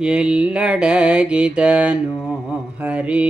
ಎಲ್ಲಡಗಿದನು ಹರಿ,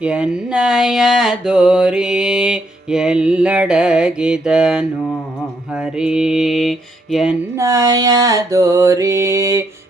ಎನ್ನಯ ದೋರಿ, ಎಲ್ಲಡಗಿದನು ಹರಿ, ಎನ್ನಯ ದೋರಿ,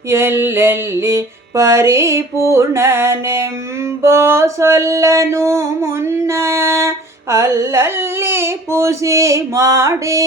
ಎಲ್ಲೆಲ್ಲಿ ಪರಿಪೂರ್ಣನೆಂಬೋ ಸೊಲ್ಲನು ಮುನ್ನ, ಅಲ್ಲಲ್ಲಿ ಪುಸಿ ಮಾಡಿ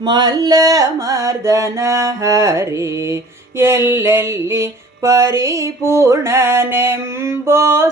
ಮಲ್ಲ ಮರ್ದನ ಹರಿ, ಎಲ್ಲೆಲ್ಲಿ ಪರಿಪೂರ್ಣನೆಂಬೋ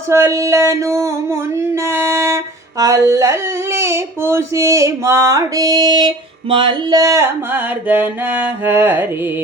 ಸೊಲ್ಲನು ಮುನ್ನ ಅಲ್ಲಲ್ಲಿ ಪುಸಿ ಮಾಡಿ ಮಲ್ಲ ಮರ್ದನ ಹರಿ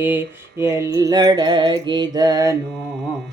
ಎಲ್ಲಡಗಿದನು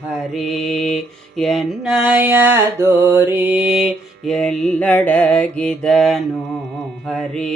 ಹರಿ ಎನ್ನಯ ದೋರಿ ಎಲ್ಲಡಗಿದನು ಹರಿ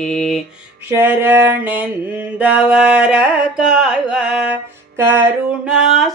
ಶರಣೆಂದವರ ಕಾಯುವ करुणासमुद्रनु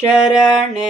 शरणकाय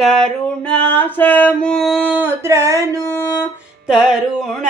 करुणासमुद्रनु तरुणनरियदे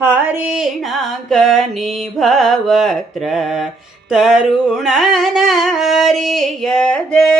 हरिणा कनिभवत्र तरुण नारियदे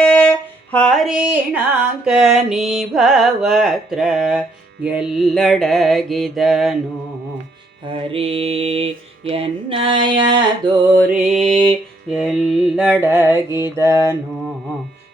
हरिणा कनिभवत्र ಎಲ್ಲಡಗಿದನು. ಹರಿ, ಎನ್ನಯ ದೋರಿ, ಎಲ್ಲಡಗಿದನು.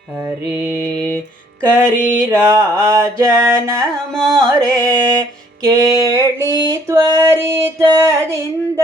ಹರಿ ಕರಿರಾಜನ ಮೋರೆ, ಕೇಳಿ ತ್ವರಿತದಿಂದ.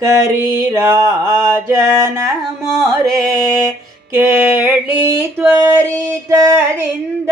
ಕರಿರಾಜನ ಮೋರೆ, ಕೇಳಿ ತ್ವರಿತದಿಂದ.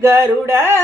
ಗರುಡನೇರಿ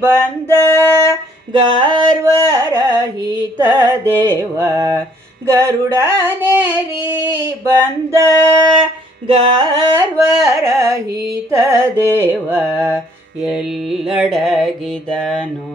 ಬಂದ ಗರ್ವರಹಿತ ದೇವ. ಗರುಡನೇರಿ ಬಂದ ಗರ್ವರಹಿತ ದೇವ. ಎಲ್ಲಡಗಿದನು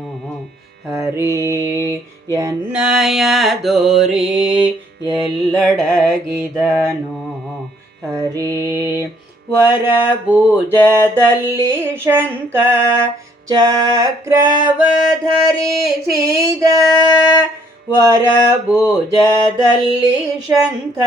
ಹರಿ ಎನ್ನಯ ದೋರಿ. ಎಲ್ಲಡಗಿದನು ಹರಿ ವರಭುಜದಲ್ಲಿ ಶಂಕ ಚಕ್ರವಧರಿಸಿದ ವರಭುಜದಲ್ಲಿ ಶಂಖ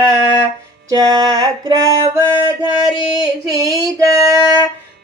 ಚಕ್ರವಧರಿಸಿದ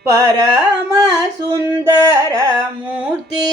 ಪರಮ ಸುಂದರ ಮೂರ್ತಿ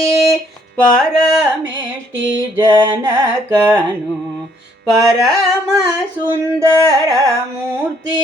ಪರಮೇಷ್ಟಿ ಜನಕನು ಪರಮ ಸುಂದರ ಮೂರ್ತಿ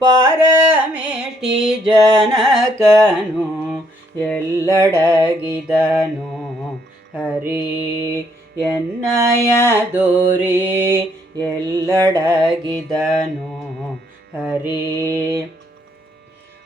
ಪರಮೇಷ್ಟಿ ಜನಕನು ಎಲ್ಲಡಗಿದನು. ಹರಿ, ಎನ್ನಯ ದೋರಿ, ಎಲ್ಲಡಗಿದನು. ಹರಿ,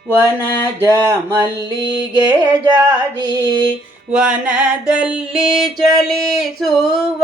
ವನಜ ಮಲ್ಲಿಗೆ ಜಾಜಿ, ವನದಲ್ಲಿ ಚಲಿಸುವ.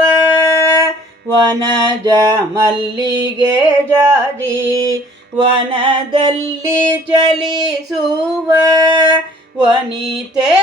ವನಜ ಮಲ್ಲಿಗೆ ಜಾಜಿ, ವನದಲ್ಲಿ ಚಲಿಸುವ. ವನಿತೆಯರಾಟಕ್ಕೆ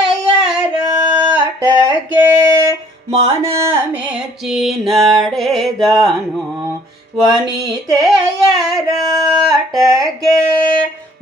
ಮನ ಮೆಚ್ಚಿ ನಡೆದಾನು. ವನಿತೆಯರಾಟಕ್ಕೆ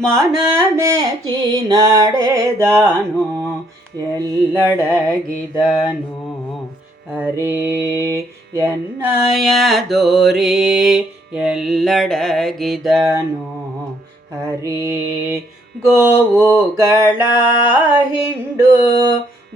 ಮನ ಮೆಚ್ಚಿ ನಡೆದಾನು. ಎಲ್ಲಡಗಿದನು. ಹರಿ ಎನ್ನಯ ದೋರಿ ಎಲ್ಲಡಗಿದನು. ಹರಿ ಗೋವುಗಳ ಹಿಂಡು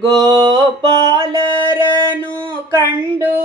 ಗೋಪಾಲರನು ಕಂಡು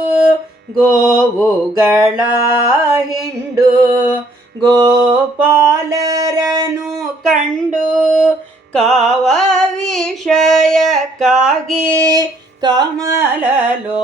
ಗೋವುಗಳ ಹಿಂಡು ಗೋಪಾಲರನು ಕಂಡು ಕಾವ ವಿಷಯಕ್ಕಾಗಿ ಕಮಲಲೋಚನ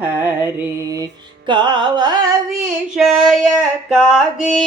ಹರಿ ಕಾವ ವಿಷಯಕ್ಕಾಗಿ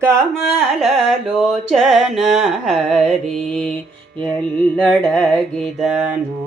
ಕಮಲಲೋಚನ ಹರಿ ಎಲ್ಲಡಗಿದನು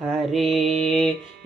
ಹರಿ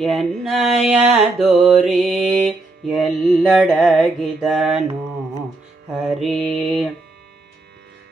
ಎನ್ನಯ ದೋರಿ ಎಲ್ಲಡಗಿದನು ಹರಿ.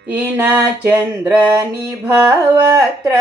ಇನ ಚಂದ್ರ ನಿಭವತ್ರ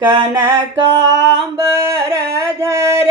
ಕನಕಾಂಬರಧರ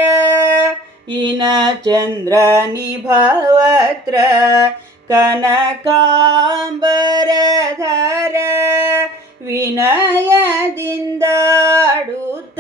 ಚಂದ್ರ ನಿಭವತ್ರ ಕನಕಾಂಬರಧರ ವಿನಯದಿಂದಾಡುತ್ತ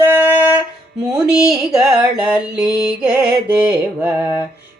ಮುನಿಗಳಲ್ಲಿಗೆ ದೇವ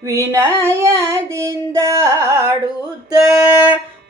ವಿನಯದಿಂದಾಡುತ್ತ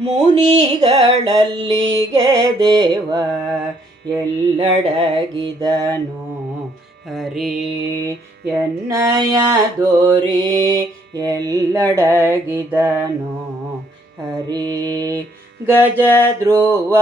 ಮುನಿಗಳಲ್ಲಿಗೆ ದೇವ ಎಲ್ಲಡಗಿದನು. ಹರಿ ಎನ್ನಯ ದೋರಿ ಎಲ್ಲಡಗಿದನು. ಹರಿ ಗಜಧ್ರುವ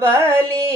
ಬಲಿ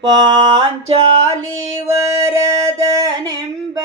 ಪಾಂಚಾಲಿ ವರದನೆಂಬ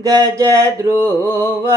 ಗಜಧ್ರುವ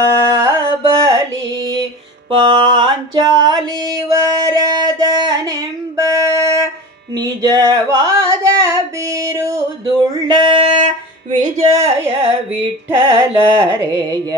ಬಲಿ ಪಾಂಚಾಲಿ ವರದನೆಂಬ ನಿಜವಾದ ವಿಠಲರೆಯ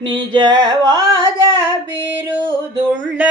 ನಿಜವಾದ ಬಿರುದುಳ್ಳ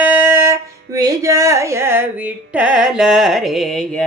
ವಿಜಯ ವಿಠಲರೆಯ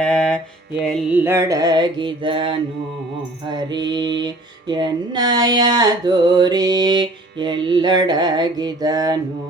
ಎಲ್ಲಡಗಿದನು ಹರಿ, ಎನ್ನಯ ದೋರಿ, ಎಲ್ಲಡಗಿದನು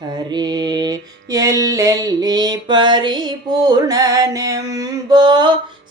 ಹರಿ. ಎಲ್ಲೆಲ್ಲಿ ಪರಿಪೂರ್ಣನೆಂಬೋ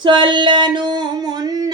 ಸೊಲ್ಲನು ಮುನ್ನ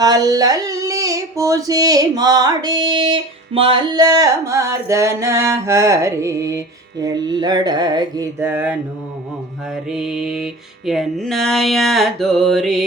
ಅಲ್ಲಲ್ಲಿ ಪೂಜೆ ಮಾಡಿ ಮಲ್ಲ ಮರ್ದನ ಹರಿ ಎಲ್ಲಡಗಿದನು ಹರಿ ಎನ್ನಯ ದೋರಿ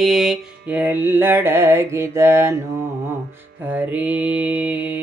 ಎಲ್ಲಡಗಿದನು ಹರಿ.